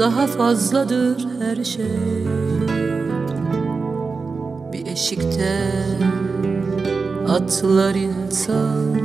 daha fazladır her şey. Bir eşikte atlar insan.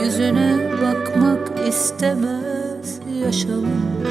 Yüzüne bakmak istemez yaşamın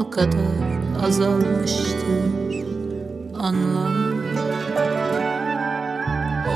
O kadar azalmıştır anlam.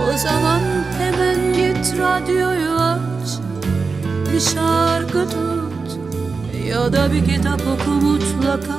O zaman hemen git radyoyu şarkı tut Ya da bir kitap oku mutlaka.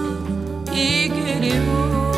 İyi geliyor.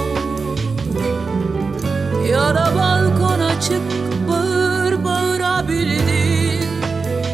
Ya da balkona çık bağır bağırabildiğin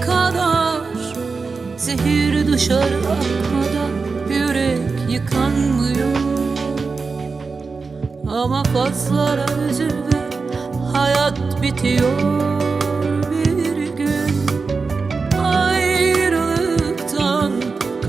kadar Zehir dışarı akmadan yürek yıkanmıyor. Ama fazlara üzülme hayat bitiyor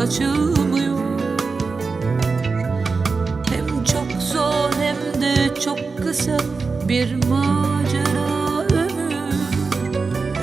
kaçılmıyor Hem çok zor hem de çok kısa bir macera ömür.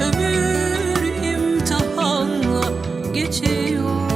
Ömür imtihanla geçiyor.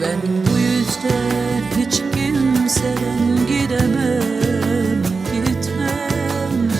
Ben bu yüzden hiç kimseden gidemem Gitmem.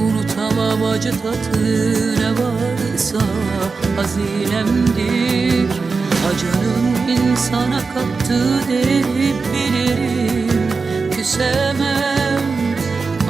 Unutamam acı tatlı varsa hazinemdir. Acının insana kattığı değeri bilirim. Küsemem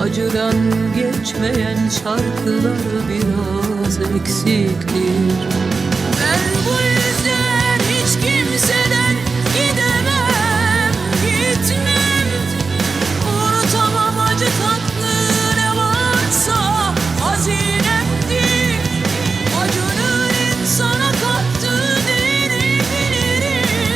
Acıdan geçmeyen şarkılar biraz eksiktir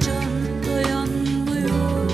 can dayanmıyor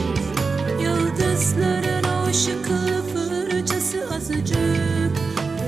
Yıldızların o fırçası azıcık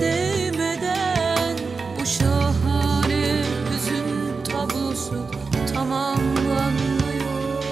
değmeden Bu şahane hüzün tablosu tamamlanmıyor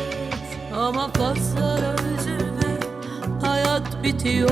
Ama fazla üzülme hayat bitiyor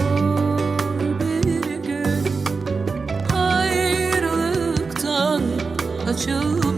bir gün. Ayrılıktan kaçılmıyor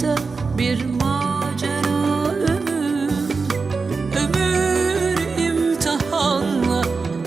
kısa bir macera ömür Ömür imtihanla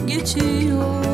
geçiyor.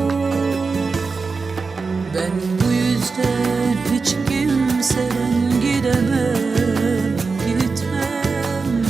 Ben bu yüzden hiç kimseden gidemem, gitmem.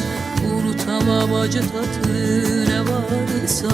Unutamam acı tatlı ne varsa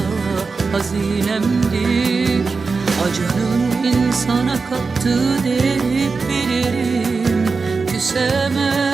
hazinemdir Acının insana kattığı değeri bilirim Küsemem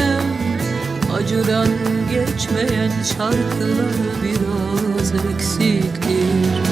acıdan geçmeyen şarkılar biraz eksiktir